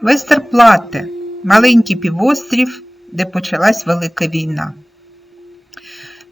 Вестерплате маленький півострів, де почалась Велика війна.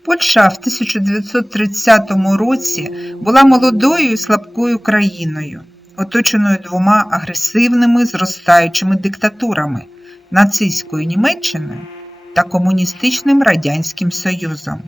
Польща в 1930 році була молодою і слабкою країною, оточеною двома агресивними зростаючими диктатурами нацистською Німеччиною та комуністичним Радянським Союзом.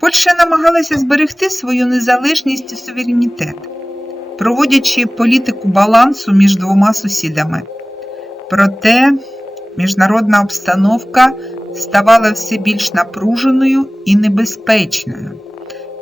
Польща намагалася зберегти свою незалежність і суверенітет, проводячи політику балансу між двома сусідами. Проте міжнародна обстановка ставала все більш напруженою і небезпечною.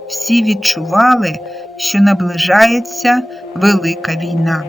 Всі відчували, що наближається велика війна.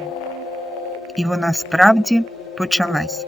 І вона справді почалась.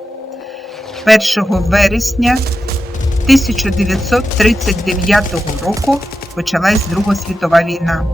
1 вересня 1939 року почалась Друга світова війна.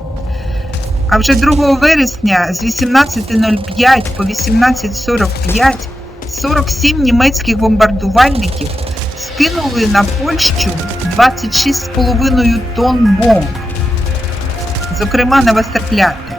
А вже 2 вересня з 18.05 по 18.45 47 німецьких бомбардувальників скинули на Польщу 26,5 тонн бомб, зокрема на Вестерпляте.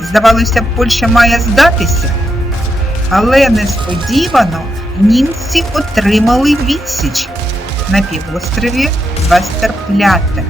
Здавалося, Польща має здатися, але несподівано німці отримали відсіч на півострові Вестерпляте.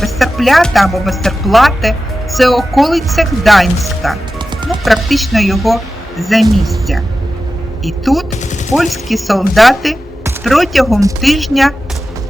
Вестерплята або Вестерплате це околиця Гданська, ну практично його замістя. І тут польські солдати протягом тижня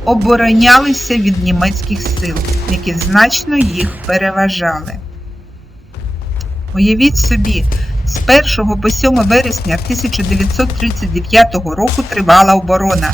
оборонялися від німецьких сил, які значно їх переважали. Уявіть собі, з 1 по 7 вересня 1939 року тривала оборона.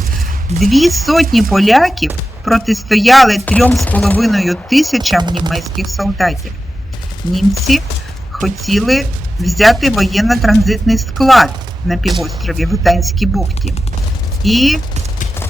Дві сотні поляків протистояли 3,5 тисячам німецьких солдатів. Німці хотіли взяти воєнно-транзитний склад на півострові в Гданській бухті і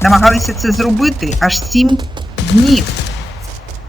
намагалися це зробити аж 7 днів.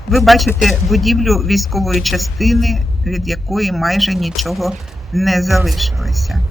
Ви бачите будівлю військової частини, від якої майже нічого не залишилося.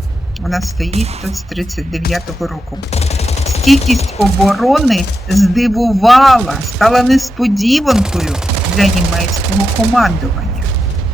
Вона стоїть тут з 39-го року. Стійкість оборони здивувала, стала несподіванкою для німецького командування.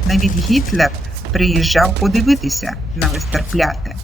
Навіть Гітлер приїжджав подивитися на Вестерпляте.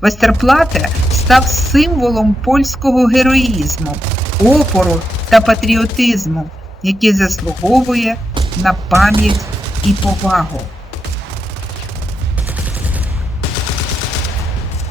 Вестерплате став символом польського героїзму, опору та патріотизму, який заслуговує на пам'ять і повагу.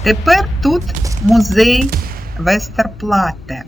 Тепер тут музей Вестерплате.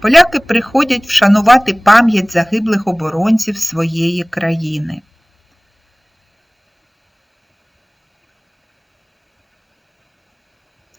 Поляки приходять вшанувати пам'ять загиблих оборонців своєї країни.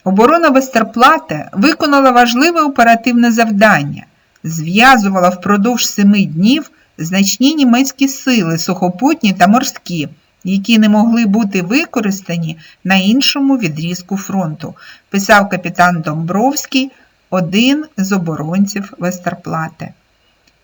Оборона Вестерплате виконала важливе оперативне завдання, зв'язувала впродовж семи днів значні німецькі сили, сухопутні та морські, які не могли бути використані на іншому відрізку фронту, писав капітан Домбровський, один з оборонців Вестерплате.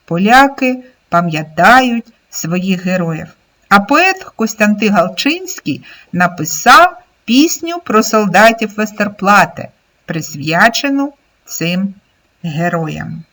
Поляки пам'ятають своїх героїв. А поет Костянтин Галчинський написав пісню про солдатів Вестерплате, присвячену цим героям.